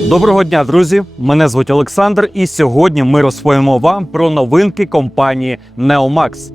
Доброго дня, друзі! Мене звуть Олександр, і сьогодні ми розповімо вам про новинки компанії Neomax.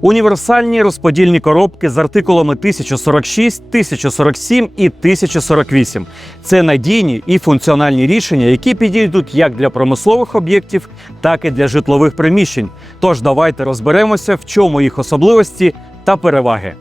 Універсальні розподільні коробки з артикулами 1046, 1047 і 1048. Це надійні і функціональні рішення, які підійдуть як для промислових об'єктів, так і для житлових приміщень. Тож давайте розберемося, в чому їх особливості та переваги.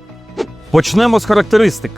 Почнемо з характеристик.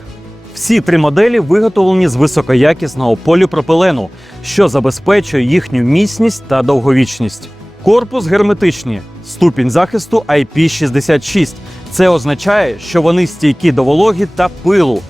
Всі три моделі виготовлені з високоякісного поліпропилену, що забезпечує їхню міцність та довговічність. Корпус герметичні, ступінь захисту IP66. Це означає, що вони стійкі до вологи та пилу.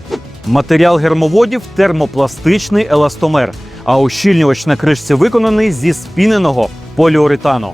Матеріал гермоводів термопластичний еластомер, а ущільнювач на кришці виконаний зі спіненого поліуретану.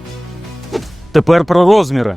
Тепер про розміри.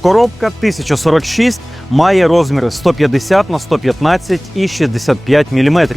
Коробка 1046 має розміри 150 на 115 і 65 мм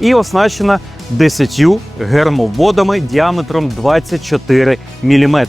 і оснащена 10 гермоводами діаметром 24 мм.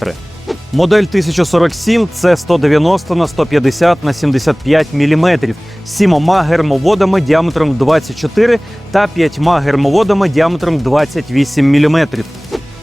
Модель 1047 це 190 на 150 на 75 мм з сімома гермоводами діаметром 24 та п'ятьма гермоводами діаметром 28 мм.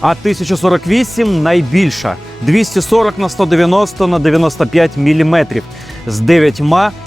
А 1048 найбільша 240 на 190 на 95 мм з 9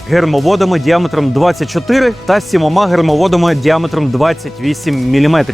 гермоводами діаметром 24 та 7 гермоводами діаметром 28 мм.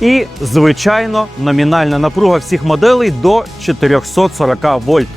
І, звичайно, номінальна напруга всіх моделей до 440 вольт.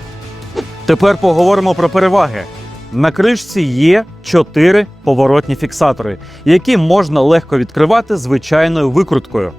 Тепер поговоримо про переваги. На кришці є 4 поворотні фіксатори, які можна легко відкривати звичайною викруткою.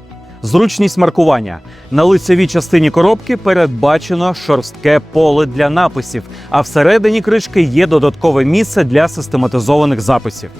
Зручність маркування. На лицевій частині коробки передбачено шорстке поле для написів, а всередині кришки є додаткове місце для систематизованих записів.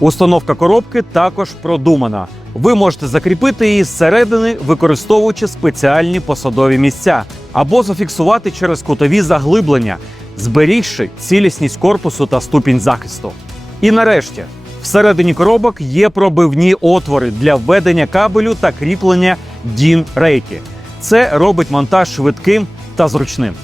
Установка коробки також продумана. Ви можете закріпити її зсередини, використовуючи спеціальні посадові місця, або зафіксувати через кутові заглиблення, зберігши цілісність корпусу та ступінь захисту. І нарешті, всередині коробок є пробивні отвори для введення кабелю та кріплення дін рейки. Це робить монтаж швидким та зручним.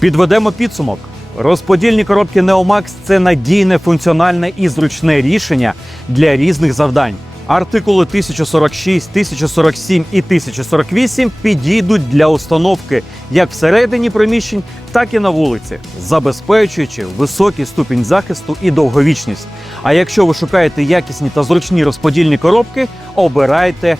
Підведемо підсумок. Розподільні коробки Neomax – це надійне, функціональне і зручне рішення для різних завдань. Артикули 1046, 1047 і 1048 підійдуть для установки як всередині приміщень, так і на вулиці, забезпечуючи високий ступінь захисту і довговічність. А якщо ви шукаєте якісні та зручні розподільні коробки, обирайте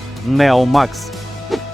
Neomax.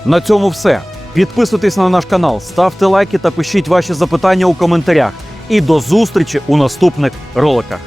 На цьому все. Підписуйтесь на наш канал, ставте лайки та пишіть ваші запитання у коментарях. І до зустрічі у наступних роликах.